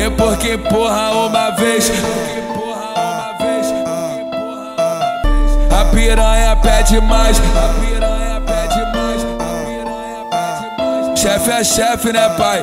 Depois que empurra uma vez. A piranha pede mais. A piranha pede mais. A piranha pede mais. Chefe é chefe, né, pai?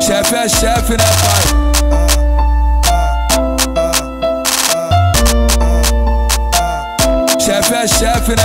Chefe é chefe, né, pai? Chefe é chefe, né?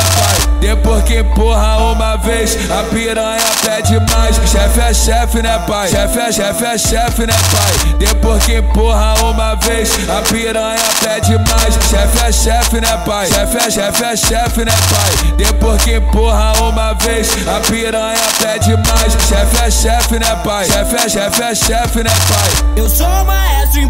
Depois que empurra uma vez, a piranha pede mais. Chefe é chefe, né, pai? Chefe é chefe, é chefe, né, pai? Depois que empurra uma vez, a piranha pede mais. Chefe é chefe, né, pai? Chefe é chefe, é chefe, né, pai? Depois que empurra uma vez, a piranha pede mais. Chefe é chefe, né, pai? Chefe é chefe, é chefe, né, pai? Eu sou maestro em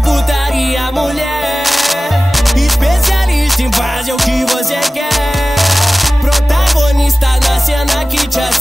putaria,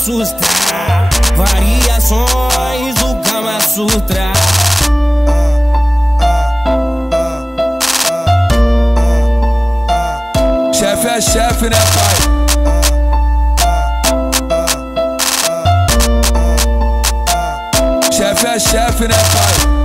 que te assusta. Variações do Kama Sutra. Chefe é chefe, né, pai? Chefe é chefe, né, pai?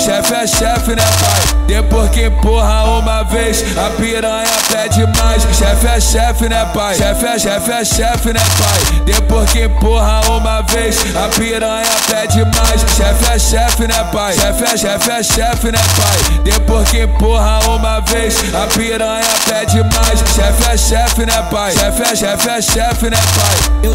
Chefe é chefe, né, pai? Depois que empurra uma vez, a piranha pede mais. Chefe é chefe, né, pai? Chefe é chefe, é chefe, né, pai? Depois que empurra uma vez, a piranha pede mais. Chefe é chefe, né, pai? Chefe é chefe, é chefe, né, pai? Depois que empurra uma vez, a piranha pede mais. Chefe é chefe, né, pai? Chefe é chefe, é chefe, né, pai? Eu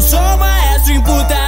sou maestro em putaria,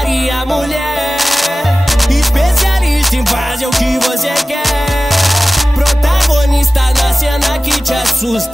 assusta.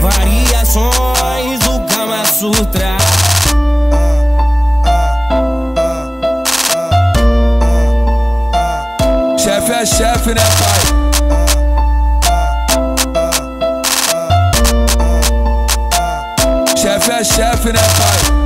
Variações do Kama Sutra. Chefe é chefe, né, pai? Chefe é chefe, né, pai?